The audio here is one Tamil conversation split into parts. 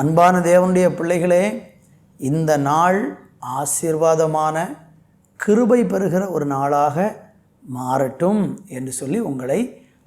அன்பான தேவனுடைய பிள்ளைகளே இந்த நாள் ஆசீர்வாதமான கிருபை பெறுகிற ஒரு நாளாக மாறட்டும் என்று சொல்லி உங்களை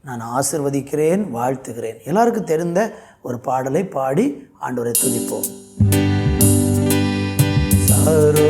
நான் ஆசிர்வதிக்கிறேன் வாழ்த்துகிறேன். எல்லாருக்கும் தெரிந்த ஒரு பாடலை பாடி ஆண்டவரை துதிப்போம். சாரோ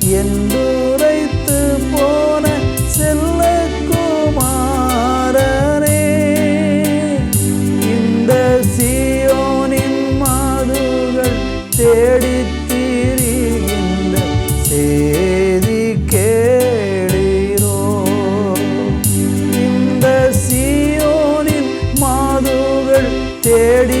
தேடி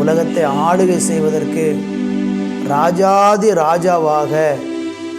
உலகத்தை ஆளுகை செய்வதற்கு ராஜாதி ராஜாவாக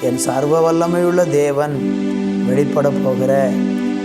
என் சர்வ வல்லமையுள்ள தேவன் வெளிப்பட போகிற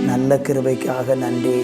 நல்ல கிருபைக்காக நன்றி.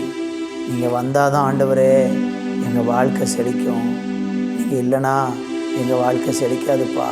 நீங்கள் வந்தால் தான் ஆண்டவரே எங்கள் வாழ்க்கை செழிக்கும். நீங்கள் இல்லைனா எங்கள் வாழ்க்கை செழிக்காதுப்பா.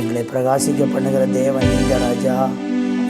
எங்களை பிரகாசிக்க பண்ணுகிற தேவன் நீங்கள் ராஜா.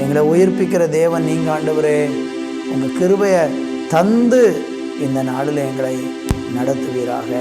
எங்களை உயிர்ப்பிக்கிற தேவன் நீங்கள் ஆண்டவரே. உங்கள் கிருபையை தந்து இந்த நாளில் எங்களை நடத்துவீராக.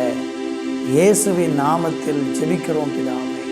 இயேசுவின் நாமத்தில் ஜெபிக்கிறோம் பிதாவே.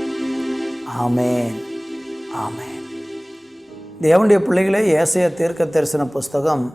ஆமேன். ஆமேன். தேவனுடைய பிள்ளைகளே ஏசைய தீர்க்க தரிசன புஸ்தகம்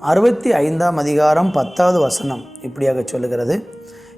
அறுபத்தி ஐந்தாம் அதிகாரம் பத்தாவது வசனம் இப்படியாக சொல்லுகிறது.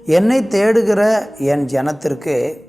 என்னை தேடுகிற என் ஜனத்திற்கு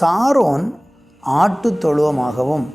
சாரோன் ஆட்டு தொழுவமாகவும்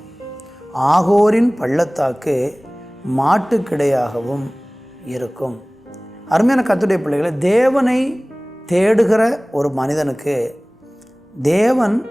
ஆகோரின் பள்ளத்தாக்கு மாட்டுக்கிடையாகவும் இருக்கும். அருமையான கத்துடைய பிள்ளைகளை தேவனை தேடுகிற ஒரு மனிதனுக்கு தேவன்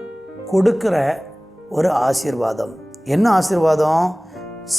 கொடுக்கிற ஒரு ஆசீர்வாதம். என்ன ஆசீர்வாதம்?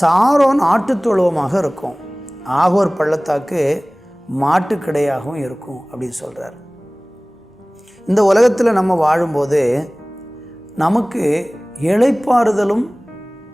சாரோன் ஆட்டுத்தொழுவமாக இருக்கும். ஆகோர் பள்ளத்தாக்கு மாட்டுக்கிடையாகவும் இருக்கும் அப்படின்னு சொல்கிறார் இந்த உலகத்தில் நம்ம வாழும்போது நமக்கு இளைப்பாறுதலும்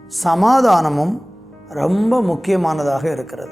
சமாதானமும் ரொம்ப முக்கியமானதாக இருக்கிறது.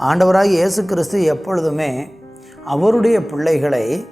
ஆண்டவராக இயேசு கிறிஸ்து எப்பொழுதுமே அவருடைய பிள்ளைகளை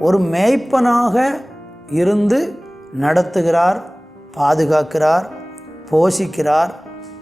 ஒரு மேய்ப்பனாக இருந்து நடத்துகிறார் பாதுகாக்கிறார் போஷிக்கிறார்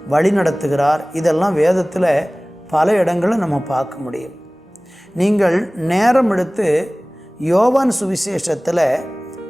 வழி நடத்துகிறார். இதெல்லாம் வேதத்தில் பல இடங்களில் நம்ம பார்க்க முடியும். நீங்கள் நேரம் எடுத்து யோவான் சுவிசேஷத்தில்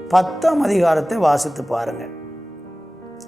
பத்தாம் அதிகாரத்தை வாசித்து பாருங்கள்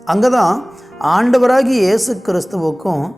அங்கே தான் ஆண்டவராகி இயேசு கிறிஸ்துவுக்கும்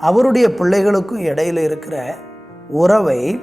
அவருடைய பிள்ளைகளுக்கும் இடையில் இருக்கிற உறவை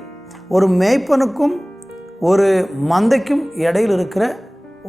ஒரு மேய்ப்பனுக்கும் ஒரு மந்தைக்கும் இடையில் இருக்கிற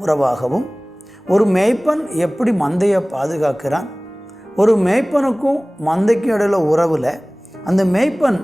உறவாகவும் ஒரு மேய்ப்பன் எப்படி மந்தையை பாதுகாக்கிறான் ஒரு மேய்ப்பனுக்கும் மந்தைக்கும் இடையில உறவில் அந்த மேய்ப்பன்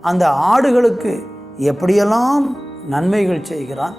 அந்த ஆடுகளுக்கு எப்படியெல்லாம் நன்மைகள் செய்கிறான்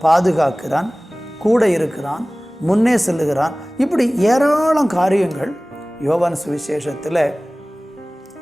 பாதுகாக்கிறான் கூட இருக்கிறான் முன்னே செல்லுகிறான் இப்படி ஏராளம் காரியங்கள் யோவான் சுவிசேஷத்தில்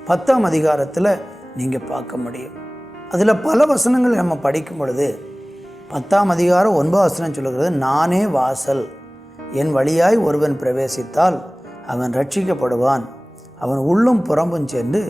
பத்தாம் அதிகாரத்தில் நீங்கள் பார்க்க முடியும். அதில் பல வசனங்கள் நம்ம படிக்கும் பொழுது பத்தாம் அதிகாரம் ஒன்பது வசனம் சொல்லுகிறது நானே வாசல். என் வழியாய் ஒருவன் பிரவேசித்தால் அவன் ரட்சிக்கப்படுவான் அவன் உள்ளும் புறம்பும் சென்று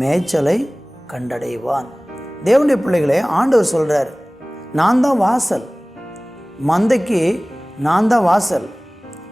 மேய்ச்சலை கண்டடைவான். தேவனுடைய பிள்ளைகளே ஆண்டவர் சொல்கிறார் நான் தான் வாசல். மந்தைக்கு நான் தான் வாசல்.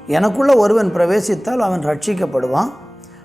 எனக்குள்ள ஒருவன் பிரவேசித்தால் அவன் ரட்சிக்கப்படுவான்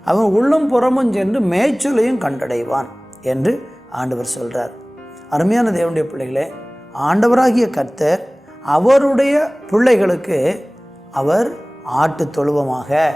அவன் உள்ளும் புறமும் சென்று மேய்ச்சலையும் கண்டடைவான். என்று ஆண்டவர் சொல்கிறார் அருமையான தேவனுடைய பிள்ளைகளே ஆண்டவராகிய கர்த்தர் அவருடைய பிள்ளைகளுக்கு அவர் ஆட்டு தொழுவமாக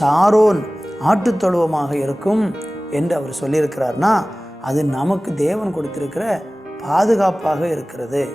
சாரோன் ஆட்டு தொழுவமாக இருக்கும் என்று அவர் சொல்லியிருக்கிறார்னா அது நமக்கு தேவன் கொடுத்திருக்கிற பாதுகாப்பாக இருக்கிறது.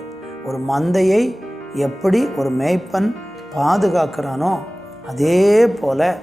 ஒரு மந்தையை எப்படி ஒரு மேய்ப்பன் பாதுகாக்கிறானோ அதே போல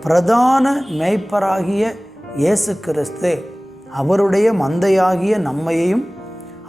பிரதான மேய்ப்பராகிய இயேசு கிறிஸ்து அவருடைய மந்தையாகிய நம்மையையும்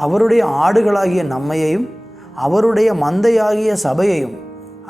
அவருடைய ஆடுகளாகிய நம்மையையும் அவருடைய மந்தையாகிய சபையையும்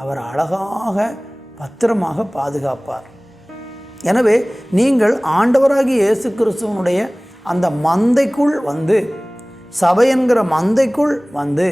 அவர் அழகாக பத்திரமாக பாதுகாப்பார். எனவே நீங்கள் ஆண்டவராகிய இயேசு கிறிஸ்துவனுடைய அந்த மந்தைக்குள் வந்து சபை என்கிற மந்தைக்குள் வந்து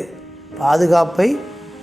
பாதுகாப்பை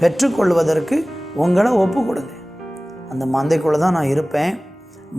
பெற்றுக்கொள்வதற்கு உங்களை ஒப்பு கொடுங்க அந்த மந்தைக்குள்ளே தான் நான் இருப்பேன்.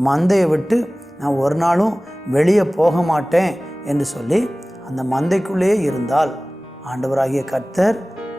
மந்தையை விட்டு நான் ஒரு நாளும் வெளியே போக மாட்டேன் என்று சொல்லி அந்த மந்தைக்குள்ளேயே இருந்தால் ஆண்டவராகிய கர்த்தர்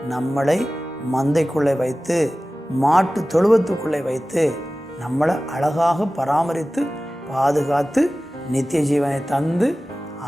நம்மளை மந்தைக்குள்ளே வைத்து மாட்டு தொழுவத்துக்குள்ளே வைத்து நம்மளை அழகாக பராமரித்து பாதுகாத்து நித்திய ஜீவனை தந்து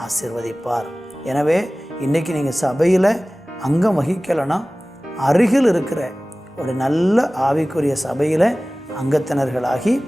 ஆசிர்வதிப்பார். எனவே இன்றைக்கி நீங்கள் சபையில் அங்கம் வகிக்கலைன்னா அருகில் இருக்கிற ஒரு நல்ல ஆவிக்குரிய சபையில் அங்கத்தினர்களாகி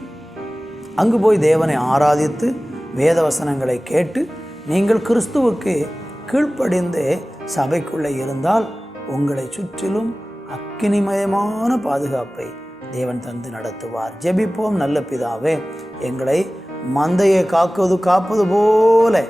அங்கு போய் தேவனை ஆராதித்து வேத வசனங்களை கேட்டு நீங்கள் கிறிஸ்துவுக்கு கீழ்ப்படிந்து சபைக்குள்ளே இருந்தால் உங்களை சுற்றிலும் அக்கினிமயமான பாதுகாப்பை தேவன் தந்து நடத்துவார். ஜெபிப்போம் நல்ல பிதாவே எங்களை மந்தையை காக்குவது காப்பது போல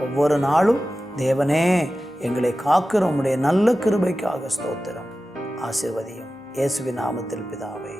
ஒவ்வொரு நாளும் தேவனே எங்களை காக்கிற உம்முடைய நல்ல கிருபைக்காக ஸ்தோத்திரம். ஆசிர்வதியும். இயேசுவின் நாமத்தில் பிதாவே.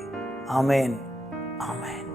ஆமேன். ஆமேன்.